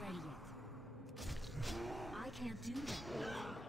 ready yet. I can't do that.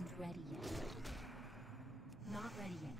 Isn't ready yet. Not ready yet.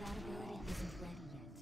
That ability isn't ready yet.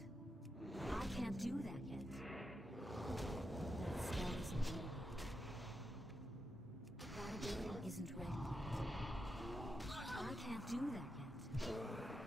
I can't do that yet. That spell isn't ready yet. That ability isn't ready yet. I can't do that yet.